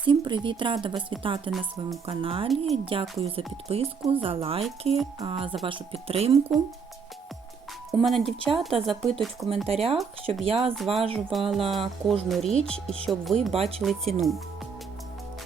Всім привіт! Рада вас вітати на своєму каналі. Дякую за підписку, за лайки, за вашу підтримку. У мене дівчата запитують в коментарях, щоб я зважувала кожну річ і щоб ви бачили ціну.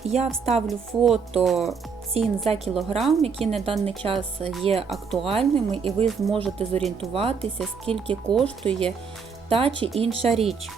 Я вставлю фото цін за кілограм, які на даний час є актуальними, і ви зможете зорієнтуватися, скільки коштує та чи інша річ.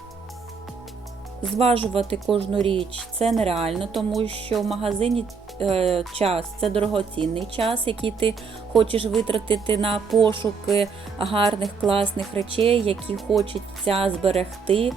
Зважувати кожну річ це нереально, тому що в магазині е, час це дорогоцінний час, який ти хочеш витратити на пошуки гарних, класних речей, які хочеться зберегти,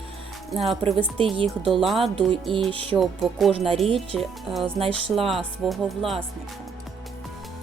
е, привести їх до ладу і щоб кожна річ е, знайшла свого власника.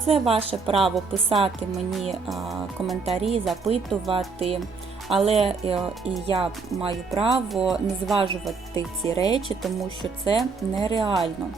Це ваше право писати мені коментарі, запитувати. Але е, і я маю право не зважувати ці речі, тому що це нереально.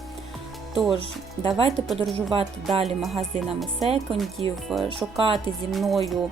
Тож, давайте подорожувати далі магазинами секондів, шукати зі мною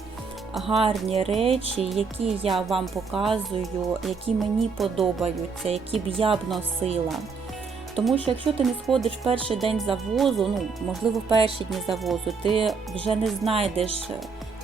гарні речі, які я вам показую, які мені подобаються, які б я б носила. Тому що якщо ти не сходиш перший день завозу, ну, можливо, в перші дні завозу, ти вже не знайдеш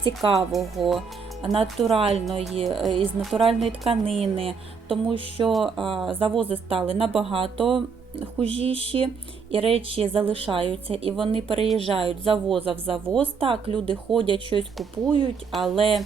цікавого натуральної, е, із натуральної тканини, тому що завози стали набагато хужіші, і речі залишаються, і вони переїжджають завоза в завоз. Так, люди ходять, щось купують, але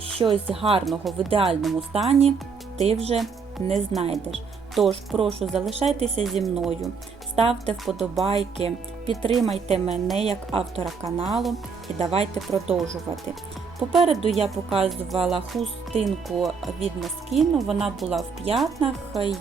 щось гарного в ідеальному стані ти вже не знайдеш. Тож, прошу, залишайтеся зі мною, ставте вподобайки, підтримайте мене як автора каналу і давайте продовжувати. Попереду я показувала хустинку від Москіну, вона була в п'ятнах,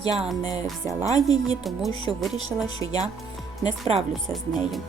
я не взяла її, тому що вирішила, що я не справлюся з нею.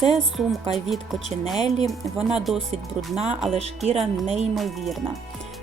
Це сумка від Кочинелі, вона досить брудна, але шкіра неймовірна.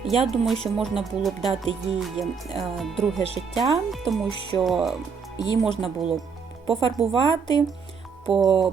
Я думаю, що можна було б дати їй е, друге життя, тому що її можна було пофарбувати,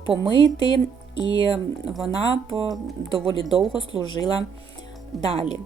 помити і вона доволі довго служила далі.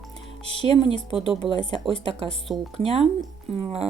Ще мені сподобалася ось така сукня.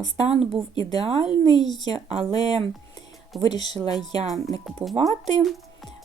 Стан був ідеальний, але вирішила я не купувати,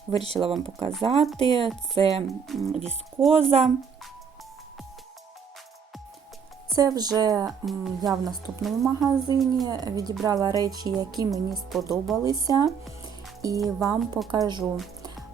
вирішила вам показати це віскоза. Це вже я в наступному магазині відібрала речі, які мені сподобалися, і вам покажу.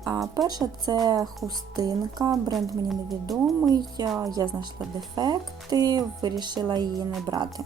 А перша це хустинка, бренд мені невідомий, я знайшла дефекти, вирішила її не брати.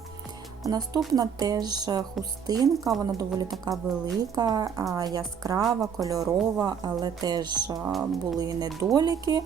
Наступна теж хустинка, вона доволі така велика, яскрава, кольорова, але теж були недоліки.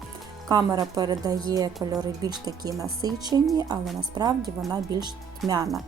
Камера передає кольори більш такі насичені, але насправді вона більш тьмяна.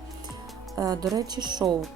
Е, до речі, шовк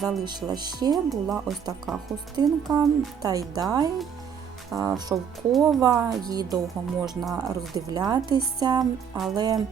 залишила ще, була ось така хустинка, тайдай шовкова, її довго можна роздивлятися, але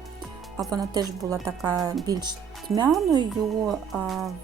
вона теж була така більш тьмяною,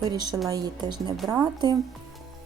вирішила її теж не брати,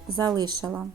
залишила.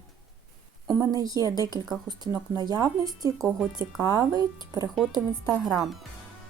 У мене є декілька хустинок наявності, кого цікавить, переходьте в інстаграм.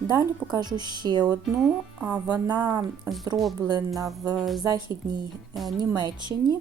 Далі покажу ще одну, вона зроблена в Західній е, Німеччині.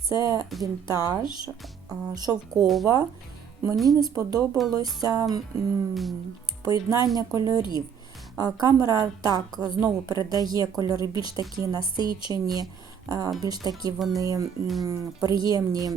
Це вінтаж, шовкова. Мені не сподобалося поєднання кольорів. Камера так, знову передає кольори більш такі насичені, більш такі вони приємні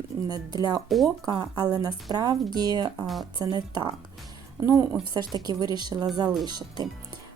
для ока, але насправді це не так. Ну, Все ж таки вирішила залишити.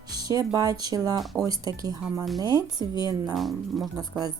Ще бачила ось такий гаманець, він, можна сказати,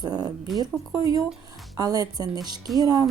з біркою, але це не шкіра,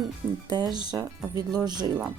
теж відложила.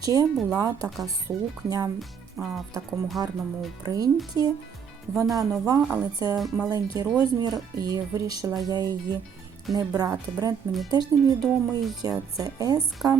Ще була така сукня в такому гарному принті. Вона нова, але це маленький розмір, і вирішила я її не брати. Бренд мені теж невідомий, це Еска.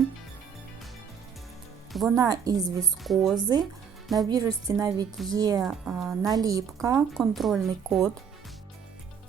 Вона із віскози. На бірочці навіть є наліпка, контрольний код.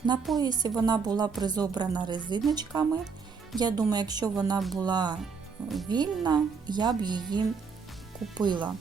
На поясі вона була призобрана резиночками. Я думаю, якщо вона була вільна, я б її купила.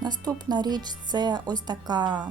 Наступна річ це ось така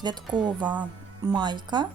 святкова майка.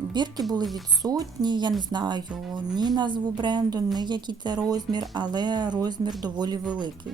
Бірки були відсутні, я не знаю ні назву бренду, ні який це розмір, але розмір доволі великий.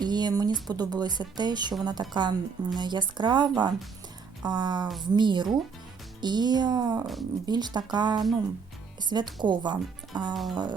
І мені сподобалося те, що вона така яскрава в міру і більш така ну, святкова.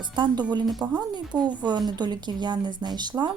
Стан доволі непоганий був, недоліків я не знайшла,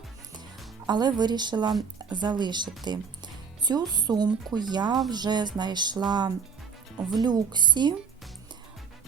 але вирішила залишити. Цю сумку я вже знайшла в люксі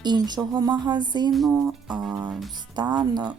іншого магазину. Стан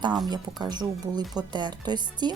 там я покажу були потертості.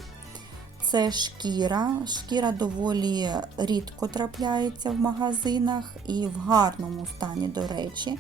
Це шкіра. Шкіра доволі рідко трапляється в магазинах і в гарному стані, до речі.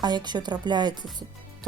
А якщо трапляється,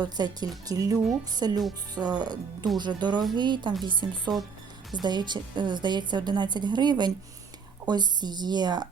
то це тільки люкс. Люкс е, дуже дорогий, там 800, здається, е, 11 гривень. Ось є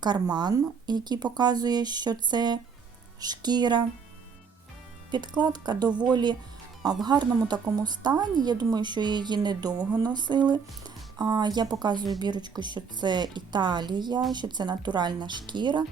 карман, який показує, що це шкіра. Підкладка доволі в гарному такому стані. Я думаю, що її недовго носили. Я показую бірочку, що це Італія, що це натуральна шкіра.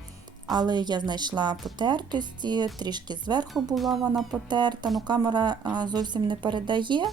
Але я знайшла потертості, трішки зверху була вона потерта. Ну, камера зовсім не передає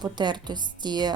потертості.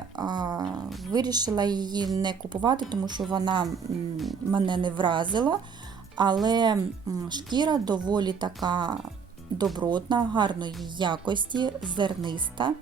Вирішила її не купувати, тому що вона мене не вразила. Але шкіра доволі така добротна, гарної якості, зерниста.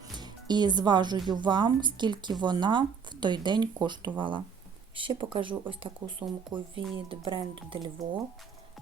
І зважую вам, скільки вона в той день коштувала. Ще покажу ось таку сумку від бренду Delvaux.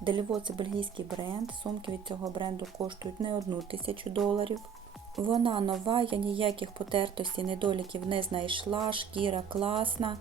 Delvaux – це бельгійський бренд. Сумки від цього бренду коштують не одну тисячу доларів. Вона нова, я ніяких потертостей, недоліків не знайшла, шкіра класна.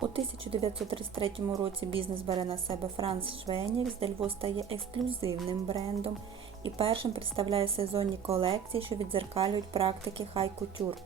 У 1933 році бізнес бере на себе Франц Швенікс. Дельво стає ексклюзивним брендом і першим представляє сезонні колекції, що відзеркалюють практики хай кутюр.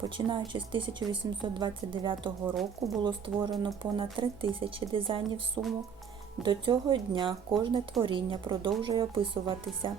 Починаючи з 1829 року було створено понад 3000 дизайнів сумок. До цього дня кожне творіння продовжує описуватися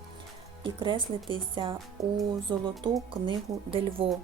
і креслитися у золоту книгу Дельво.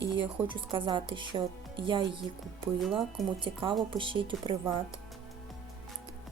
І хочу сказати, що я її купила. Кому цікаво, пишіть у приват.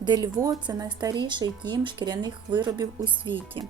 Дельво це найстаріший дім шкіряних виробів у світі.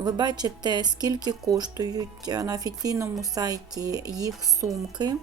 Ви бачите, скільки коштують на офіційному сайті їх сумки.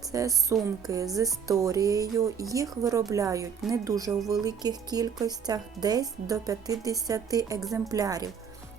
Це сумки з історією. Їх виробляють не дуже у великих кількостях, десь до 50 екземплярів.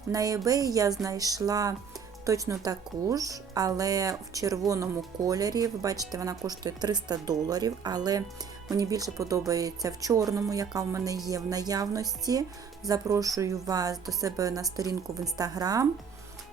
На eBay я знайшла точно таку ж, але в червоному кольорі. Ви бачите, вона коштує 300 доларів, але мені більше подобається в чорному, яка в мене є в наявності. Запрошую вас до себе на сторінку в інстаграм.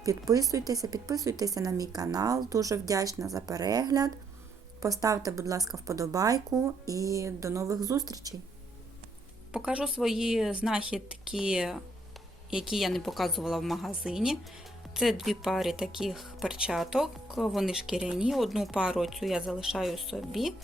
Підписуйтеся, підписуйтеся на мій канал. Дуже вдячна за перегляд. Поставте, будь ласка, вподобайку і до нових зустрічей. Покажу свої знахідки, які я не показувала в магазині. Це дві пари таких перчаток, вони шкіряні. Одну пару цю я залишаю собі,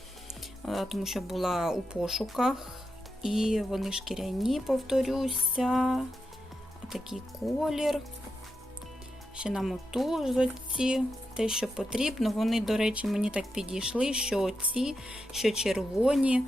тому що була у пошуках. І вони шкіряні, повторюся. Отакий колір. Ще на мотузоці, те, що потрібно. Вони, до речі, мені так підійшли, що ці, що червоні.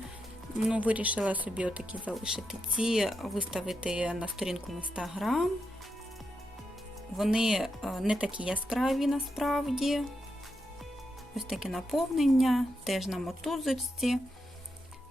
Ну, Вирішила собі отакі залишити. Ці виставити на сторінку в інстаграм. Вони не такі яскраві насправді. Ось таке наповнення, теж на мотузочці.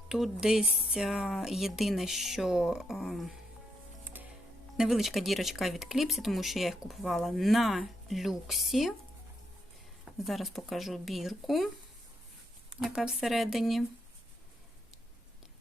Тут десь єдине, що невеличка дірочка від кліпсі, тому що я їх купувала на люксі. Зараз покажу бірку, яка всередині.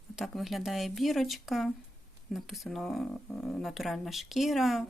Отак виглядає бірочка. Написано натуральна шкіра.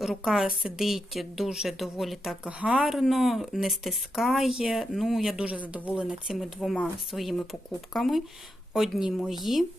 Рука сидить дуже доволі так гарно, не стискає. Ну, я дуже задоволена цими двома своїми покупками. Одні мої,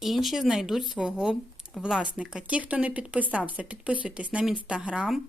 інші знайдуть свого власника. Ті, хто не підписався, підписуйтесь на мій інстаграм,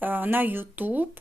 на Ютуб.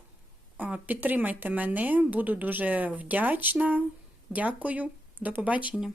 Підтримайте мене, буду дуже вдячна. Дякую, до побачення.